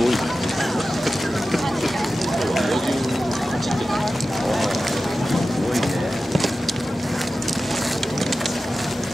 ごい、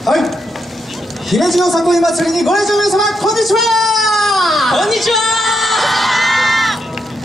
はい。姫路のさこ祭りにご来場の皆様こんにちは。こんにちは。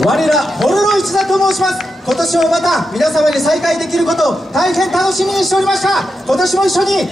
我らホロロイチだと申します。今年もまた皆様に再会できることを大変楽しみにしておりました。今年も一緒に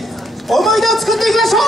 思い出を作っていきましょう。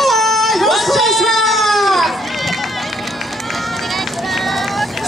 よろしくお願いします。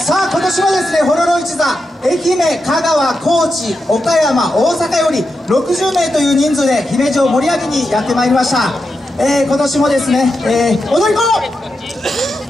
さあ今年もですねホロロ一座愛媛香川高知岡山大阪より60名という人数で姫路を盛り上げにやってまいりました、えー今年もですね、えー踊り子!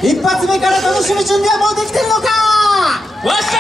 一発目から楽しむ準備はもうできてるのか!わっし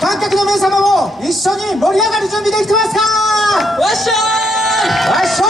観客の皆様も一緒に盛り上がる準備できてますか?わっしゃわっしょ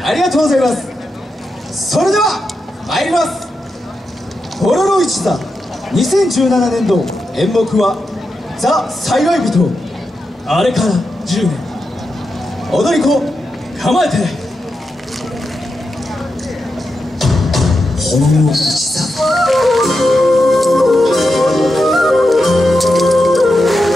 い!ありがとうございます。それでは参りますホロロイチさん。2017年度演目は「ザ・災害人」あれから10年踊り子構えて。ホロロ一座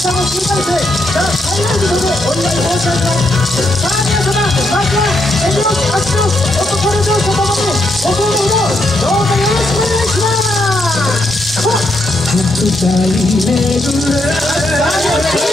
10年間の集大成ザ・災害人でお祝い申し上げますさあ皆様まずは手拍子拍手をお心上とともにお声のほどどうぞよろしくお願いします。ほっ大巡るの旅手拍子よろし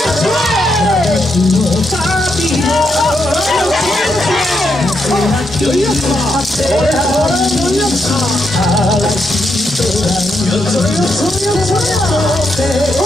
くお願いいたし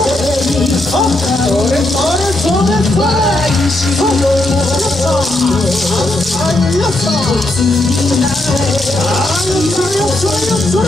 ます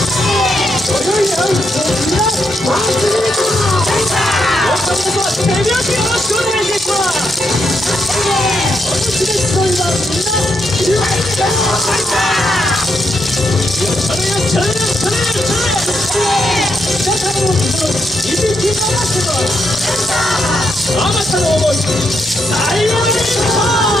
あまたの思い最後までいきま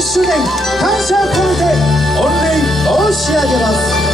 周年感謝を込めて御礼申し上げます。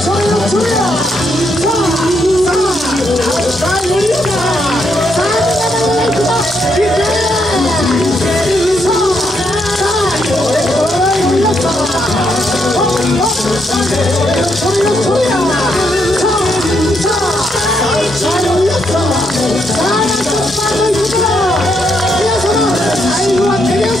ゃ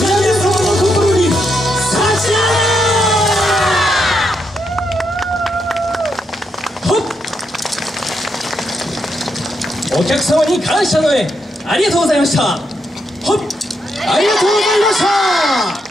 皆様の心に差し上げほっお客様に感謝の絵ありがとうございました。ほっありがとうございました。